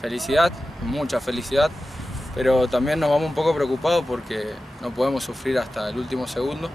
Felicidad, mucha felicidad, pero también nos vamos un poco preocupados porque no podemos sufrir hasta el último segundo.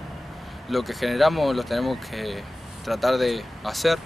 Lo que generamos lo tenemos que tratar de hacer,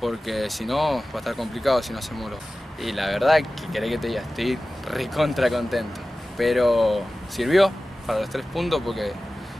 porque si no va a estar complicado si no hacemos lo. Y la verdad que querés que te diga, estoy recontra contento, pero sirvió para los tres puntos porque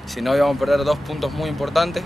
si no íbamos a perder dos puntos muy importantes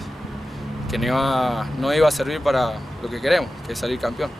que no iba, no iba a servir para lo que queremos, que es salir campeón.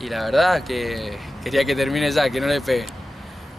Y la verdad que quería que termine ya, que no le pegue.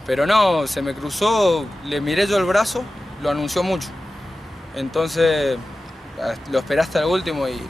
Pero no, se me cruzó, le miré yo el brazo, lo anunció mucho. Entonces lo esperé hasta el último y,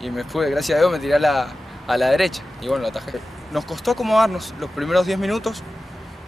y me fue, gracias a Dios me tiré a la, a la derecha y bueno, lo atajé. Nos costó acomodarnos los primeros 10 minutos,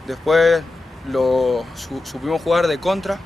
después lo supimos jugar de contra,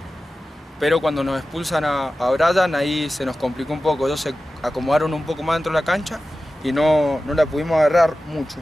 pero cuando nos expulsan a, a Brian ahí se nos complicó un poco, ellos se acomodaron un poco más dentro de la cancha y no, no la pudimos agarrar mucho.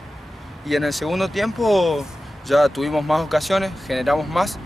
Y en el segundo tiempo ya tuvimos más ocasiones, generamos más,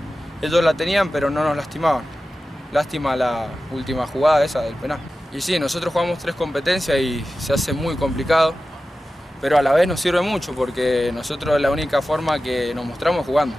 ellos la tenían pero no nos lastimaban. Lástima la última jugada esa del penal. Y sí, nosotros jugamos tres competencias y se hace muy complicado, pero a la vez nos sirve mucho porque nosotros es la única forma que nos mostramos jugando.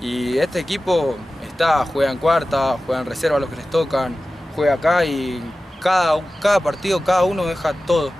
Y este equipo está, juega en cuarta, juega en reserva los que les tocan, juega acá y cada, cada partido, cada uno deja todo.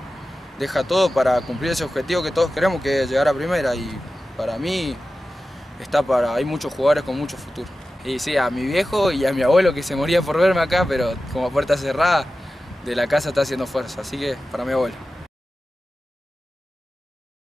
Deja todo para cumplir ese objetivo que todos queremos, que es llegar a primera. Y para mí está para, hay muchos jugadores con mucho futuro. Y sí, a mi viejo y a mi abuelo que se moría por verme acá, pero como puerta cerrada de la casa está haciendo fuerza. Así que para mi abuelo.